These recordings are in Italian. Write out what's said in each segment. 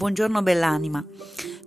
Buongiorno bell'anima.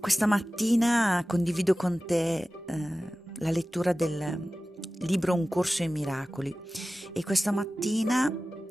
Questa mattina condivido con te eh, la lettura del libro Un corso ai miracoli e questa mattina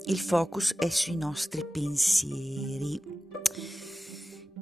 il focus è sui nostri pensieri.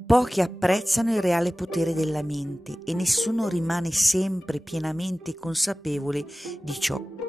Pochi apprezzano il reale potere della mente e nessuno rimane sempre pienamente consapevole di ciò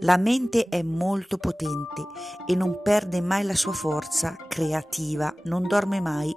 la mente è molto potente e non perde mai la sua forza creativa, non dorme mai,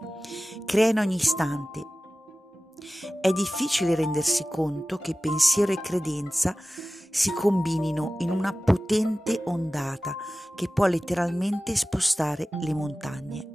crea in ogni istante. È difficile rendersi conto che pensiero e credenza si combinino in una potente ondata che può letteralmente spostare le montagne.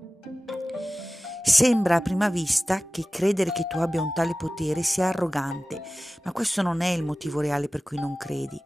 Sembra a prima vista che credere che tu abbia un tale potere sia arrogante, ma questo non è il motivo reale per cui non credi.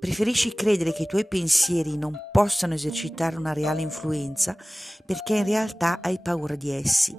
Preferisci credere che i tuoi pensieri non possano esercitare una reale influenza perché in realtà hai paura di essi.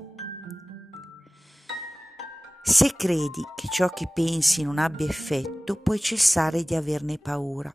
Se credi che ciò che pensi non abbia effetto, puoi cessare di averne paura,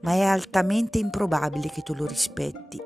ma è altamente improbabile che tu lo rispetti.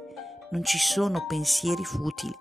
Non ci sono pensieri futili.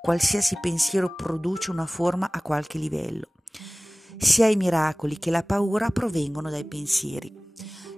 Qualsiasi pensiero produce una forma a qualche livello. Sia i miracoli che la paura provengono dai pensieri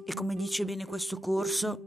e come dice bene questo corso,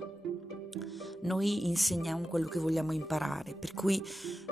noi insegniamo quello che vogliamo imparare, per cui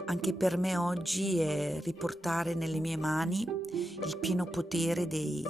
anche per me oggi è riportare nelle mie mani il pieno potere dei,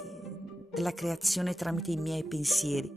della creazione tramite i miei pensieri,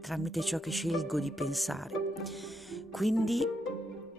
tramite ciò che scelgo di pensare. Quindi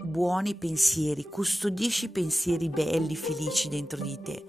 buoni pensieri, custodisci pensieri belli, felici dentro di te.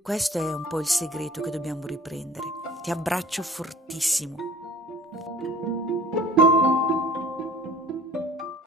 Questo è un po' il segreto che dobbiamo riprendere. Ti abbraccio fortissimo. Thank you.